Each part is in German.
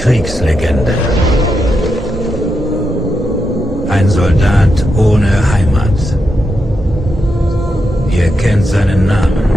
Kriegslegende. Ein Soldat ohne Heimat. Ihr kennt seinen Namen.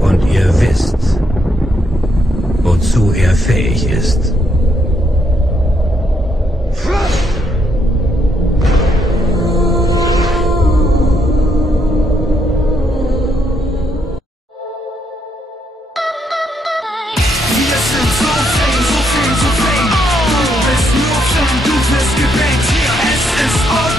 Und ihr wisst, wozu er fähig ist.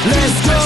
Let's go!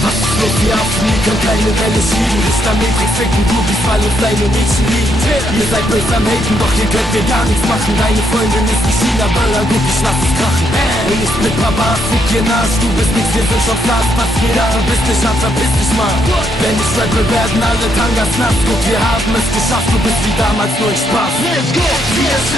Was ist mit dir auf mir? Kann keine Welle schieben. Ist am Metrik ficken, du bist weil uns deine Mädchen lieben. Ihr seid böse am Haten, doch ihr könnt mir gar nichts machen. Deine Freundin ist die China, Baller, gut, ich lass es krachen. Und ich bin Papa, fick ihr Arsch, du bist nichts, wir sind schon mir ab, du bist nicht hart, verpiss dich mal. Wenn ich rappe, werden alle Tangas nass. Guck, wir haben es geschafft, du bist wie damals nur ein Spaß. Let's go! Wir sind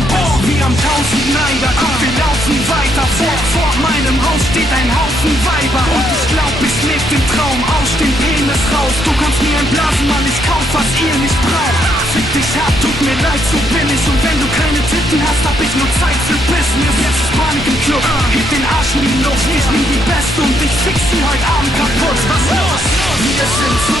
Haufen Weiber. Und ich glaub, ich leb den Traum aus dem Penis raus. Du kannst mir entblasen, Mann, ich kauf, was ihr nicht braucht. Fick dich hart, tut mir leid, so bin ich. Und wenn du keine Titten hast, hab ich nur Zeit für Business. Jetzt ist Panik im Club, heb den Arsch in die Luft. Ich bin die Beste und ich fix sie heute Abend kaputt. Was los? Wir sind so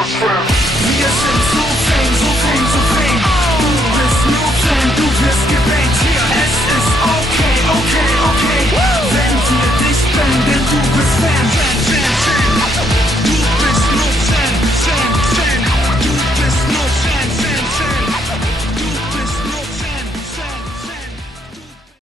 We are saying things,